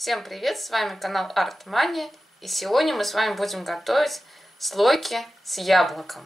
Всем привет, с вами канал Art Mania, и сегодня мы с вами будем готовить слойки с яблоком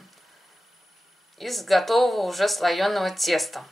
из готового уже слоеного теста.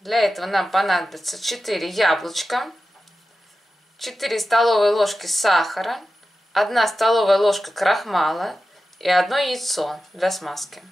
Для этого нам понадобится 4 яблочка, 4 столовые ложки сахара, 1 столовая ложка крахмала и одно яйцо для смазки.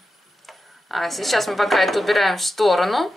А сейчас мы пока это убираем в сторону.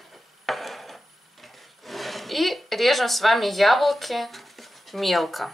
И режем с вами яблоки мелко.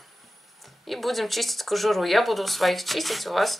И будем чистить кожуру. Я буду своих чистить, у вас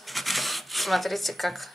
смотрите, как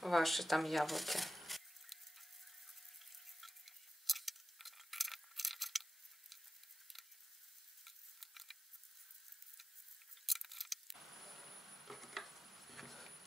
ваши там яблоки.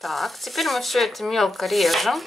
Так, теперь мы все это мелко режем.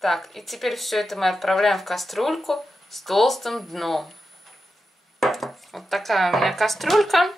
Так, и теперь все это мы отправляем в кастрюльку с толстым дном. Вот такая у меня кастрюлька.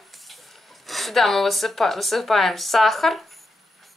Сюда мы высыпаем, сахар.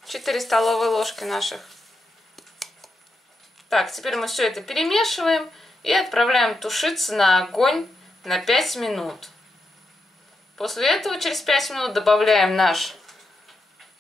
4 столовые ложки наших. Так, теперь мы все это перемешиваем и отправляем тушиться на огонь на 5 минут. После этого через 5 минут добавляем наш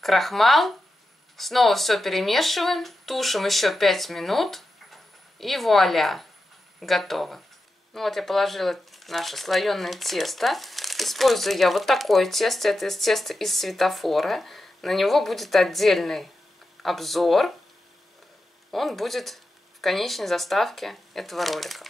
крахмал. Снова все перемешиваем, тушим еще 5 минут. И вуаля, готово. Ну вот я положила наше слоеное тесто. Использую я вот такое тесто. Это тесто из светофора. На него будет отдельный обзор. Он будет в конечной заставке этого ролика.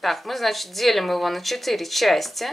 Так, мы, значит, делим его на 4 части,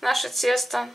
наше тесто.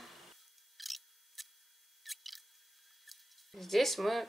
Здесь мы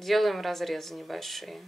делаем разрезы небольшие.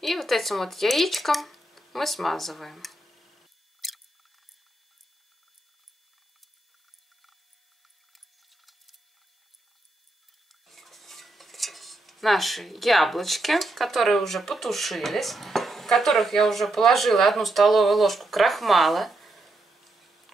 И вот этим вот яичком мы смазываем. Наши яблочки, которые уже потушились, в которых я уже положила одну столовую ложку крахмала,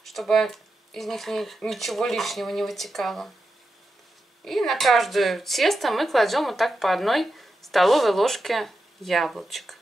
чтобы из них ничего лишнего не вытекало. И на каждое тесто мы кладем вот так по одной столовой ложке яблочек.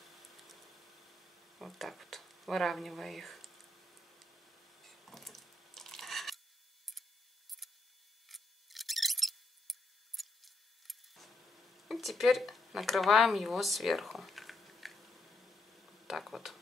Вот так вот, выравнивая их. И теперь накрываем его сверху. Вот так вот.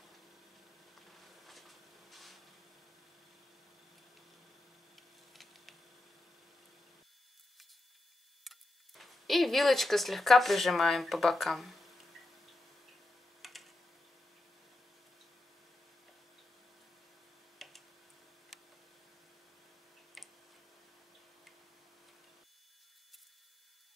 И вилочкой слегка прижимаем по бокам.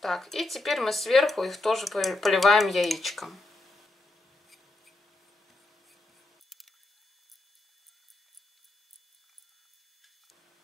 Так, и теперь мы сверху их тоже поливаем яичком.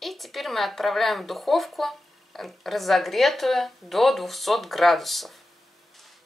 И теперь мы отправляем в духовку разогретую до 200 градусов.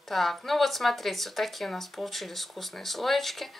Так, ну вот смотрите, вот такие у нас получились вкусные слоечки.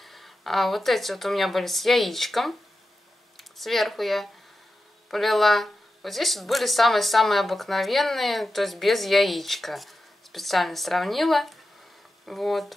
А вот эти вот у меня были с яичком. Сверху я полила вот здесь вот были самые-самые обыкновенные, то есть без яичка. Специально сравнила. Вот.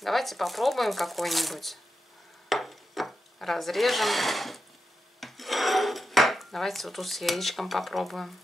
Давайте попробуем какой-нибудь. Разрежем. Давайте вот тут с яичком попробуем.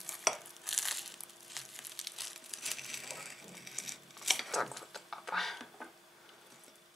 Так вот. Опа.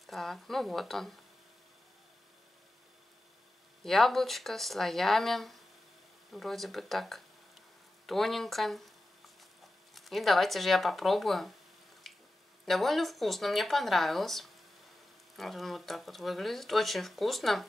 Так, ну вот он яблочко слоями, вроде бы так тоненько. И давайте же я попробую. Довольно вкусно, мне понравилось. Вот он вот так вот выглядит, очень вкусно.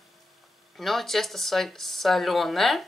Но тесто соленое,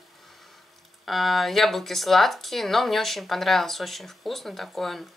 а, яблоки сладкие, но мне очень понравилось, очень вкусно такой он.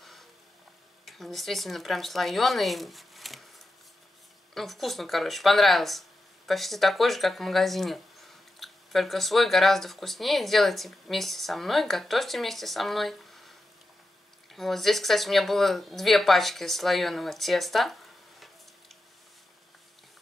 Действительно прям слоеный. Ну, вкусно, короче, понравился почти такой же, как в магазине. Только свой гораздо вкуснее. Делайте вместе со мной, готовьте вместе со мной. Вот здесь, кстати, у меня было две пачки слоеного теста.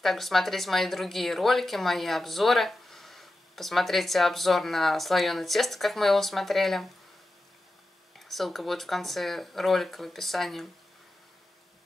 Также смотрите мои другие ролики, мои обзоры. Посмотрите обзор на слоеное тесто, как мы его смотрели. Ссылка будет в конце ролика в описании.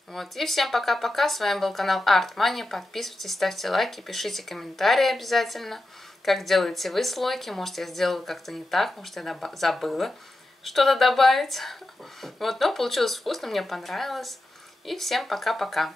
Вот. И всем пока-пока. С вами был канал Art Money. Подписывайтесь, ставьте лайки, пишите комментарии обязательно. Как делаете вы слойки. Может, я сделала как-то не так. Может, я забыла что-то добавить. Вот, но получилось вкусно, мне понравилось. И всем пока-пока.